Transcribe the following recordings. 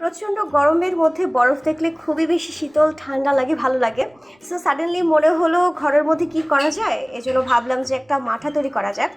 প্রচণ্ড গরমের মধ্যে বরফ দেখলে খুবই বেশি শীতল ঠান্ডা লাগে ভালো লাগে। সো সাডেনলি মনে হলো ঘরের মধ্যে কি করা যায়? এজন্য ভাবলাম যে একটা মাঠা তৈরি করা যাক।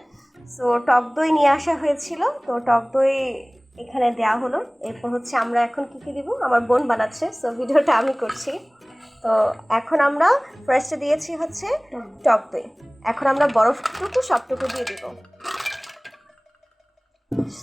সো টক দই নিয়ে আসা হয়েছিল। তো টক দই এখানে দেওয়া হলো। এরপর হচ্ছে আমরা এখন কী কী দিব? আমার বোন বানাচ্ছে। সো ভিডিওটা আমি করছি। তো এখন আমরা ফার্স্টে দিয়েছি হচ্ছে টক দই। এখন আমরা বরফটুকু সবটুকু দিয়ে দিব।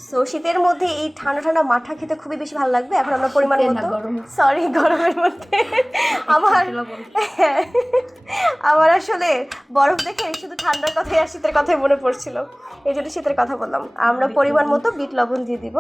সো শীতের মধ্যে এই ঠান্ডা ঠান্ডা মাঠা খেতে খুবই বেশি ভালো লাগবে। এখন আমরা পরিমাণ মতো সরি গরমের মধ্যে। আমার হ্যাঁ, আমার আসলে বরফ দেখে শুধু ঠান্ডার কথাই আর শীতের কথাই মনে পড়ছিল। এই জন্য শীতের কথা বললাম। আমরা পরিমাণ মতো বিট লবণ দিয়ে দিব।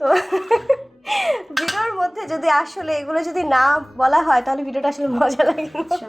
তো ভিডিওর মধ্যে যদি আসলে এগুলো যদি না বলা হয় তাহলে ভিডিওটা আসলে মজা লাগে আচ্ছা,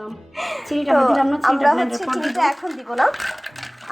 আমরা হচ্ছে চিনিটা এখন দিব না।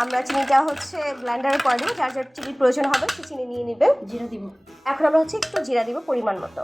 আমরা চিনিটা হচ্ছে ব্লেন্ডারে করে দেবো যার যার চিনির প্রয়োজন হবে সে চিনি নিয়ে নেবে। জিরা দিব। এখন আমরা হচ্ছে একটু জিরা দিব পরিমাণ মতো।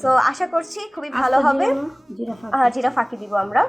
সো আশা করছি খুবই ভালো হবে। জিরা ফাঁকি দিব আমরা।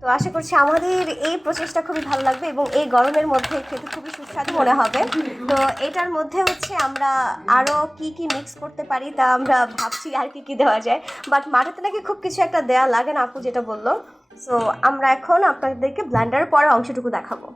তো আশা করছি আমাদের এই প্রচেষ্টা খুবই ভালো লাগবে এবং এই গরমের মধ্যে খেতে খুবই সুস্বাদু মনে হবে। তো এটার মধ্যে হচ্ছে আমরা আরও কি কি মিক্স করতে পারি তা আমরা ভাবছি আর কি কি দেওয়া যায়। বাট মাঠেতে নাকি খুব কিছু একটা দেওয়া লাগে না আপু যেটা বলল। সো আমরা এখন আপনাদেরকে ব্ল্যান্ডারের পরের অংশটুকু দেখাবো।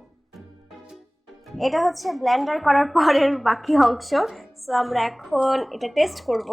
এটা হচ্ছে ব্ল্যান্ডার করার পরের বাকি অংশ। সো আমরা এখন এটা টেস্ট করব।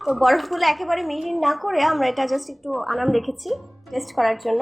তো বরফগুলো একেবারে মিহিন না করে আমরা এটা জাস্ট একটু আনাম রেখেছি টেস্ট করার জন্য।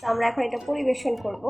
তো আমরা এখন এটা পরিবেশন করব।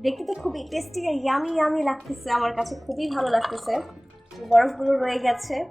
দেখতে তো খুবই টেস্টি আর ইয়ামি ইয়ামি লাগতেছে আমার কাছে খুবই ভালো লাগতেছে। বরফগুলো রয়ে গেছে।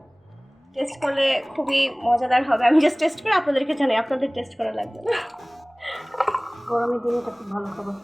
টেস্ট করলে খুবই মজাদার হবে। আমি জাস্ট টেস্ট করে আপনাদেরকে জানাই আপনাদের টেস্ট করা লাগবে না। গরমের দিনে এটা খুব ভালো খাবার।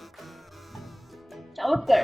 চমৎকার।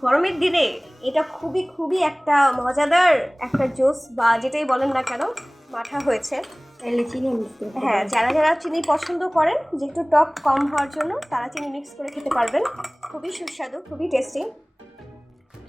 গরমের দিনে এটা খুবই খুবই একটা মজাদার একটা জুস বা যেটাই বলেন না কেন মাঠা হয়েছে। হ্যাঁ যারা যারা চিনি পছন্দ করেন যে একটু টক কম হওয়ার জন্য তারা চিনি মিক্স করে খেতে পারবেন। খুবই সুস্বাদু খুবই টেস্টি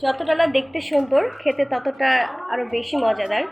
যতটা না দেখতে সুন্দর খেতে ততটা আরও বেশি মজাদার।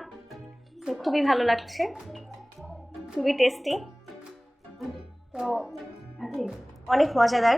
তো খুবই ভালো লাগছে। খুবই টেস্টি তো অনেক মজাদার।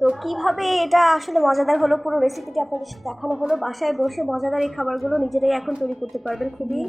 তো কীভাবে এটা আসলে মজাদার হলো? পুরো রেসিপিটি আপনাদের সাথে দেখানো হলো। বাসায় বসে মজাদার এই খাবারগুলো নিজেরাই এখন তৈরি করতে পারবেন খুবই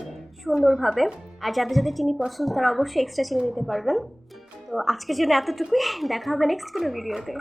সুন্দরভাবে। আর যাদের যাদের চিনি পছন্দ, তারা অবশ্যই এক্সট্রা চিনি নিতে পারবেন। তো আজকের জন্য এতটুকুই। দেখা হবে নেক্সট কোনো ভিডিওতে